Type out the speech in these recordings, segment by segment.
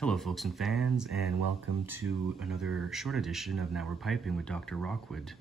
Hello, folks and fans, and welcome to another short edition of Now We're Piping with Dr. Rockwood.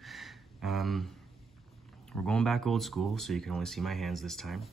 Um, we're going back old school, so you can only see my hands this time,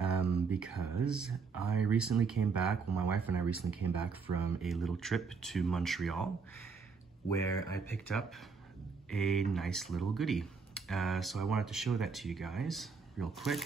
um, because I recently came back, well, my wife and I recently came back from a little trip to Montreal, where I picked up a nice little goodie. Uh, so I wanted to show that to you guys real quick.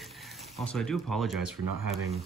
Also, I do apologize for not having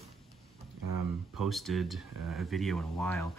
um, posted uh, a video in a while.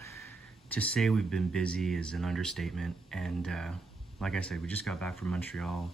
To say we've been busy is an understatement. And uh, like I said, we just got back from Montreal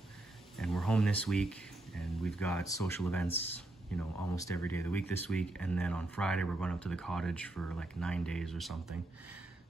and we're home this week and we've got social events, you know, almost every day of the week this week. And then on Friday, we're going up to the cottage for like nine days or something.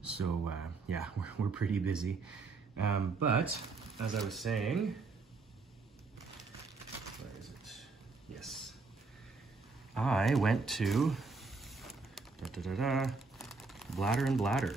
So uh, yeah, we're, we're, pretty busy. Um, but as I was saying, where is it? Yes. I went to Da, da, da, da. Blatter and Blatter.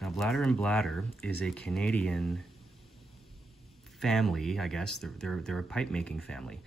Now, Blatter and Blatter is a Canadian family, I guess. They're, they're, they're a pipe making family.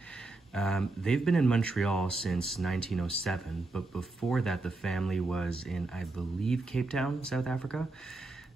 Um, they've been in Montreal since 1907, but before that, the family was in, I believe, Cape Town, South Africa.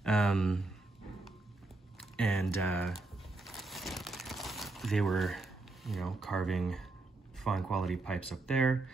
Um, and uh, they were, you know, carving fine quality pipes up there.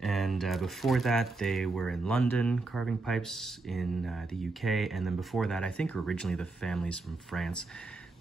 And uh, before that, they were in London carving pipes in uh, the UK. And then before that, I think originally the family's from France.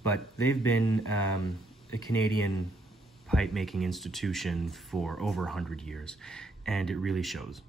But they've been um, a Canadian pipe making institution for over 100 years. And it really shows.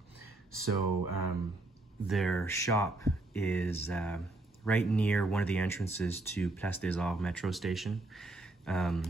So um, their shop is uh, right near one of the entrances to Place des Arts metro station. Um,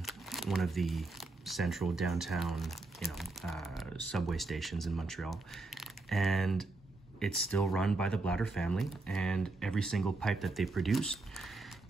one of the central downtown, you know, uh, subway stations in Montreal. And it's still run by the Blatter family and every single pipe that they produce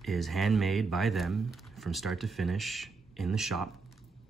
is handmade by them from start to finish in the shop.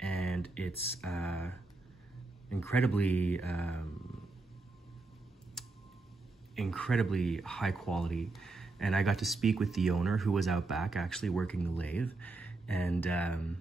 And it's uh, incredibly, um, incredibly high quality. And I got to speak with the owner who was out back actually working the lathe. And um,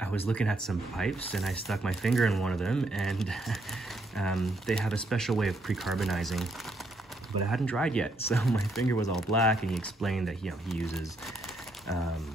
I was looking at some pipes and I stuck my finger in one of them and um, they have a special way of pre-carbonizing, but it hadn't dried yet. So my finger was all black and he explained that you know, he uses um,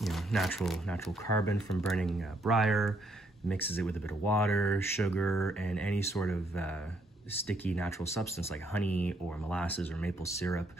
you know, natural, natural carbon from burning uh, briar, mixes it with a bit of water, sugar, and any sort of uh, sticky natural substance like honey or molasses or maple syrup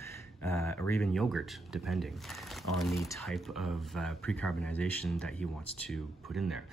uh, or even yogurt, depending on the type of uh, precarbonization that he wants to put in there.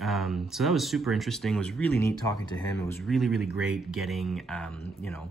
Um, so that was super interesting. It was really neat talking to him. It was really, really great getting, um, you know,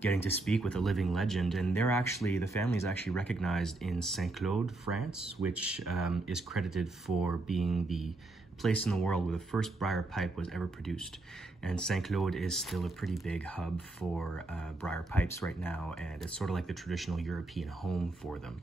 getting to speak with a living legend. And they're actually, the family is actually recognized in Saint-Claude, France, which um, is credited for being the place in the world where the first briar pipe was ever produced. And Saint-Claude is still a pretty big hub for uh, briar pipes right now, and it's sort of like the traditional European home for them.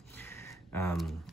Um,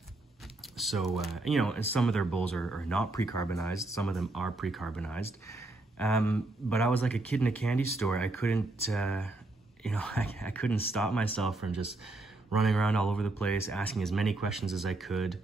so, uh, you know, some of their bowls are, are not pre-carbonized, some of them are pre-carbonized. Um, but I was like a kid in a candy store. I couldn't, uh, you know, I, I couldn't stop myself from just running around all over the place, asking as many questions as I could.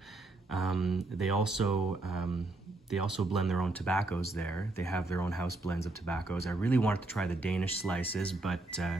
Um, they also um, they also blend their own tobaccos there. They have their own house blends of tobaccos. I really wanted to try the Danish slices, but uh,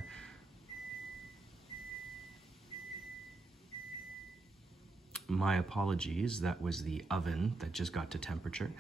my apologies. That was the oven that just got to temperature.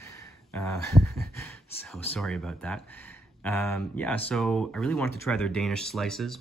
Uh, so sorry about that. Um, yeah, so I really wanted to try their Danish slices.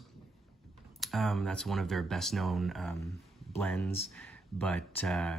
Um, that's one of their best known um, blends, but uh,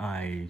I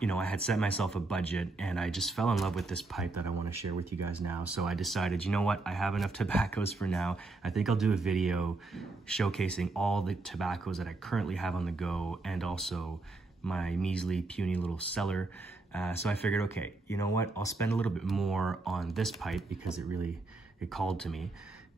you know, I had set myself a budget and I just fell in love with this pipe that I want to share with you guys now. So I decided, you know what, I have enough tobaccos for now. I think I'll do a video showcasing all the tobaccos that I currently have on the go and also my measly, puny little cellar. Uh, so I figured, okay, you know what, I'll spend a little bit more on this pipe because it really, it called to me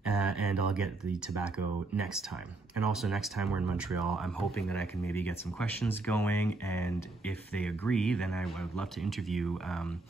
uh, and I'll get the tobacco next time. And also next time we're in Montreal, I'm hoping that I can maybe get some questions going and if they agree, then I would love to interview um,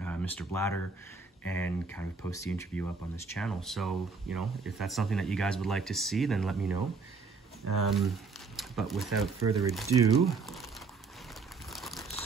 uh, Mr. Blatter and kind of post the interview up on this channel. So, you know, if that's something that you guys would like to see, then let me know. Um, but without further ado,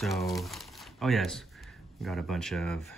so, oh yes, got a bunch of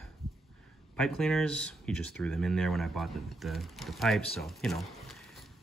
pipe cleaners. He just threw them in there when I bought the, the, the pipes. So, you know,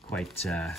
quite uh,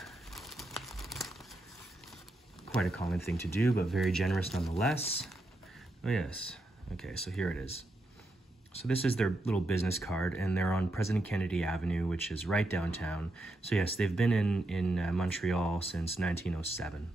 quite a common thing to do, but very generous nonetheless. Oh yes, okay, so here it is. So this is their little business card, and they're on President Kennedy Avenue, which is right downtown. So yes, they've been in, in uh, Montreal since 1907.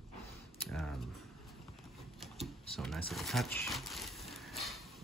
Um, so nice little touch.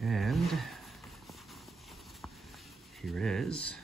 And here it is.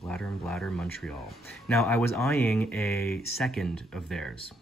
Blatter and Blatter Montreal. Now, I was eyeing a second of theirs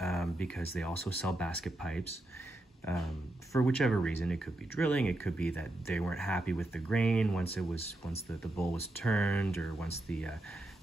um, because they also sell basket pipes. Um, for whichever reason, it could be drilling, it could be that they weren't happy with the grain once it was once the, the bowl was turned or once the uh,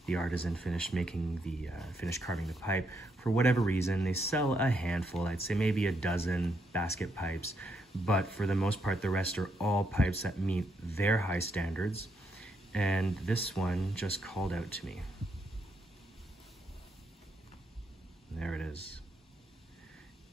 the artisan finished making the uh, finished carving the pipe. For whatever reason, they sell a handful. I'd say maybe a dozen basket pipes, but for the most part, the rest are all pipes that meet their high standards. And this one just called out to me. There it is.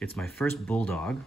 It's my first Bulldog.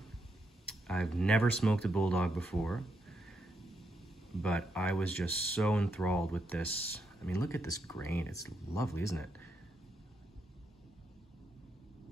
I've never smoked a Bulldog before, but I was just so enthralled with this. I mean, look at this grain. It's lovely, isn't it?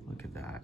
Look at that.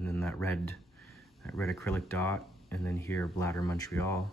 And then that red, that red acrylic dot, and then here, Blatter Montreal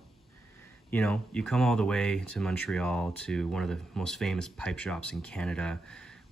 you know, you come all the way to Montreal to one of the most famous pipe shops in Canada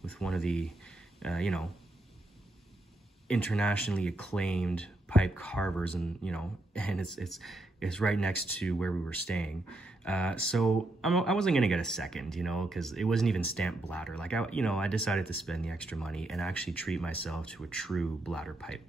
with one of the, uh, you know, internationally acclaimed pipe carvers and, you know, and it's, it's, it's right next to where we were staying. Uh, so I'm, I wasn't gonna get a second, you know, because it wasn't even stamped Blatter. Like I, you know, I decided to spend the extra money and actually treat myself to a true Blatter pipe.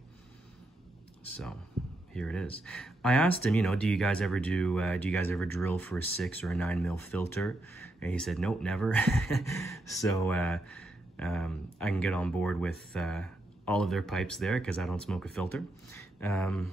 So here it is. I asked him, you know, do you guys ever do, uh, do you guys ever drill for a six or a nine mil filter? And he said, nope, never. so uh, um, I can get on board with uh, all of their pipes there because I don't smoke a filter. Um,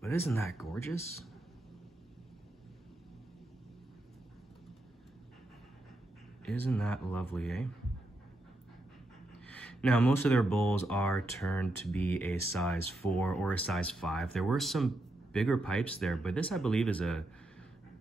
but isn't that gorgeous? Isn't that lovely, eh? Now, most of their bowls are turned to be a size 4 or a size 5. There were some bigger pipes there, but this, I believe, is a...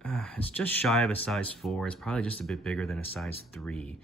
Uh, it's just shy of a size 4. It's probably just a bit bigger than a size 3,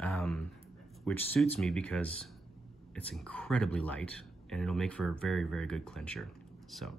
um, which suits me because it's incredibly light, and it'll make for a very, very good clencher. So...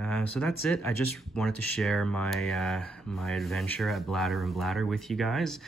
Uh, so that's it. I just wanted to share my uh, my adventure at Blatter and Blatter with you guys.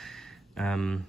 Um,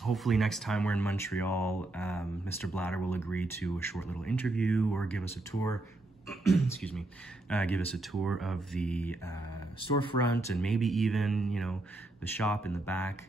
hopefully next time we're in Montreal, um, Mr. Blatter will agree to a short little interview or give us a tour, excuse me, uh, give us a tour of the uh, storefront and maybe even, you know, the shop in the back.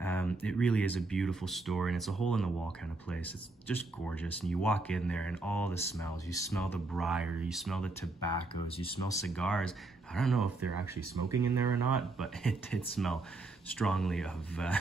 Um, it really is a beautiful store and it's a hole in the wall kind of place. It's just gorgeous. And you walk in there and all the smells, you smell the briar, you smell the tobaccos, you smell cigars. I don't know if they're actually smoking in there or not, but it did smell strongly of, uh,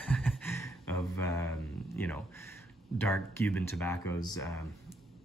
of you know, dark Cuban tobaccos, um,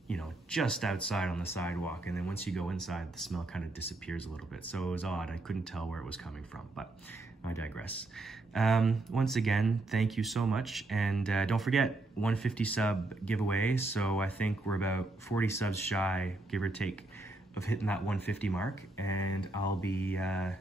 you know, just outside on the sidewalk. And then once you go inside, the smell kind of disappears a little bit. So it was odd. I couldn't tell where it was coming from, but I digress. Um, once again, thank you so much. And uh, don't forget, 150 sub giveaway. So I think we're about 40 subs shy, give or take, of hitting that 150 mark. And I'll be... Uh,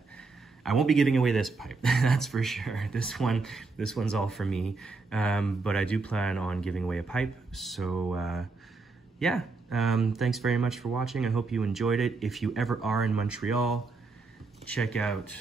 I won't be giving away this pipe, that's for sure. This one, this one's all for me. Um, but I do plan on giving away a pipe. So uh, yeah, um, thanks very much for watching. I hope you enjoyed it. If you ever are in Montreal, check out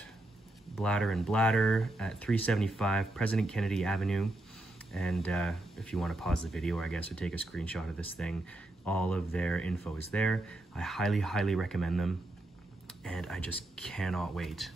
Blatter and Blatter at 375 President Kennedy Avenue. And uh, if you want to pause the video, I guess, or take a screenshot of this thing, all of their info is there. I highly, highly recommend them. And I just cannot wait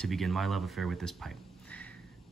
to begin my love affair with this pipe.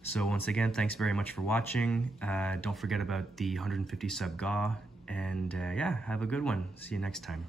So once again, thanks very much for watching. Uh, don't forget about the 150 sub GAW. And uh, yeah, have a good one. See you next time.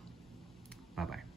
Bye-bye.